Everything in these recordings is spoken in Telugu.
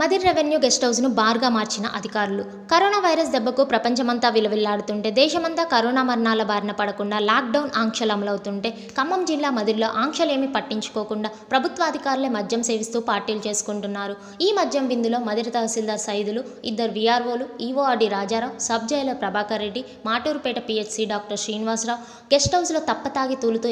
మదిర్ రెవెన్యూ గెస్ట్ హౌస్ను బార్గా మార్చిన అధికారులు. కరోనా వైరస్ దెబ్బకు ప్రపంచమంతా విలవిల్లాడుతుంటే దేశమంతా కరోనా మరణాల బారిన పడకుండా లాక్డౌన్ ఆంక్షలు అమలవుతుంటే ఖమ్మం జిల్లా మదిర్లో ఆంక్షలేమీ పట్టించుకోకుండా ప్రభుత్వాధికారులే మద్యం సేవిస్తూ పార్టీలు చేసుకుంటున్నారు. ఈ మద్యం విందులో మదిర తహసీల్దార్ సైదులు ఇద్దరు విఆర్ఓలు EORD Rajarao sub jailer Prabhakar Reddy Maturupeta PHC doctor Srinivasarao guest హౌస్లో తప్పతాగి తూలుతూ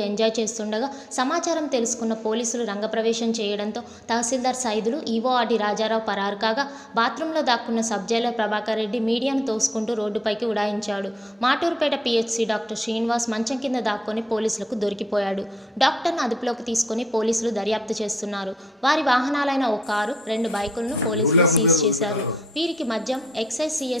ఎంజాయ్ చేస్తుండగా సమాచారం తెలుసుకున్న పోలీసులు రంగప్రవేశం చేయడంతో తహసీల్దార్ సైదులు ఈఓఆర్డి రాజారావు పరారు కాగా బాత్రూంలో దాక్కున్న సబ్ జైలర్ ప్రభాకర్ రెడ్డి మీడియాను తోసుకుంటూ రోడ్డుపైకి ఉడాయించాడు మాటూరుపేట పిహెచ్సి డాక్టర్ శ్రీనివాస్ మంచం కింద దాక్కొని పోలీసులకు దొరికిపోయాడు డాక్టర్ను అదుపులోకి తీసుకొని పోలీసులు దర్యాప్తు చేస్తున్నారు వారి వాహనాలైన ఓ కారు రెండు బైకులను పోలీసులు సీజ్ చేశారు వీరికి మద్యం ఎక్సైజ్ సీఏ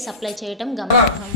సప్లై చేయడం గమనార్హం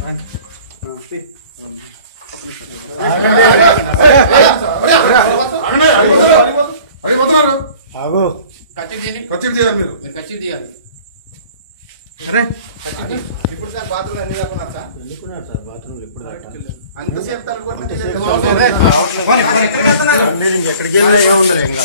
కత్తిరి తీయండి. ఖర్చు చేయాలి మీరు. మీరు కత్తిరి తీయాలి. అరే. ఇప్పుడు సార్ బాత్రూమ్ అన్ని కాకుండా సార్ వెళ్ళుకున్నారు సార్ బాత్రూమ్లు ఇప్పుడు దాకా? అంతసేపు తలుపుకోవడం నేను ఇంక ఎక్కడికి వెళ్ళి ఏముందిలే ఇంకా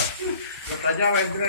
ప్రజా వైద్యులు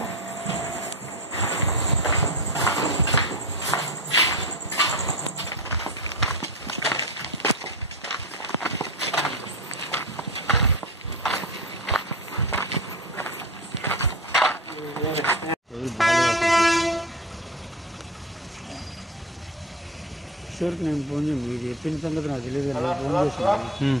కిషోర్కి నేను ఫోన్ చేసి మీరు చెప్పిన సంగతి నాకు తెలియదు నేను ఫోన్ చేసాను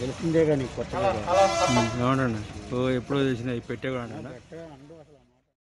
తెలిసిందే కానీ కొత్తగా. ఏమంటాడు ఓ ఎప్పుడో చేసిన పెట్టే కూడా